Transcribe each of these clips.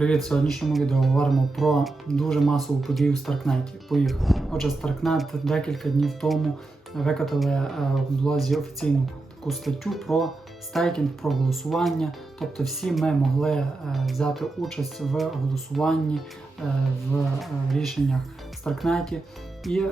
Привіт! В сьогоднішньому відео говоримо про дуже масову подію в Старкнеті. Поїхали. Отже, Старкнет декілька днів тому викатали е, в блозі офіційну таку статтю про стейкінг, про голосування. Тобто всі ми могли е, взяти участь в голосуванні е, в рішеннях в Старкнеті. І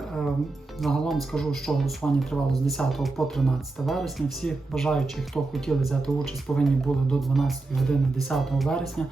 загалом скажу, що голосування тривало з 10 по 13 вересня. Всі бажаючі, хто хотіли взяти участь, повинні були до 12 години 10 вересня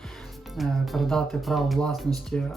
передати право власності е,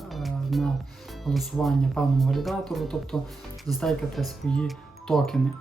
на голосування певному валідатору, тобто застейкати свої токени.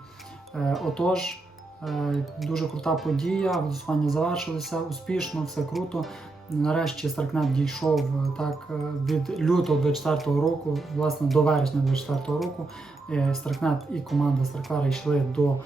Е, Отож, е, дуже крута подія, голосування завершилося успішно, все круто. Нарешті Старкнет дійшов е, так е, від лютого 24 року, власне, до вересня 24 року. Е, Старкнет і команда Старкара йшли до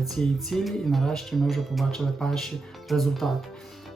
е, цієї цілі, і нарешті ми вже побачили перші результати.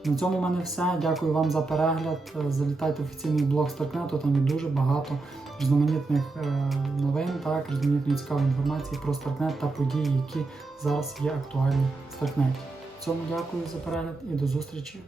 На цьому в мене все. Дякую вам за перегляд. Залітайте в офіційний блог Старкнету, там є дуже багато різноманітних е, новин, так, різноманітної цікавої інформації про Старкнет та події, які зараз є актуальні в Старкнеті. Цьому дякую за перегляд і до зустрічі.